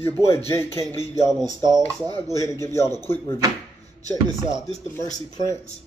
Your boy Jake can't leave y'all on stall, so I'll go ahead and give y'all a quick review. Check this out. This is the Mercer Prince.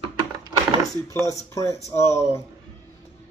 Mercer Plus Prince uh,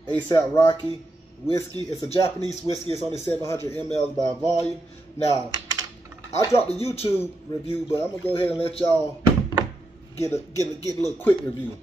ASAP Rocky whiskey. It's a Japanese whiskey. It's only 700 ml by volume. Now, I dropped a YouTube review, but I'm gonna go ahead and let y'all get a get a get a little quick review.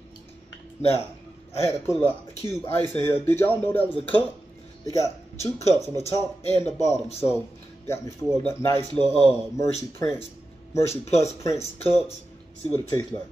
Now, I had to put a cube ice in here. Did y'all know that was a cup? They got two cups on the top and the bottom. So got me four nice little uh, Mercer Prince, Mercer Plus Prince cups. See what it tastes like.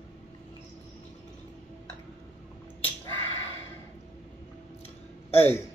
Hey,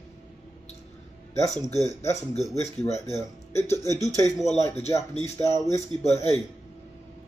that's some good. That's some good whiskey right there. It, it do taste more like the Japanese style whiskey, but hey,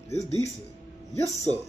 it's decent. Yes, sir.